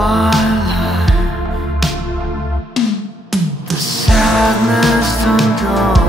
my life. The sadness don't go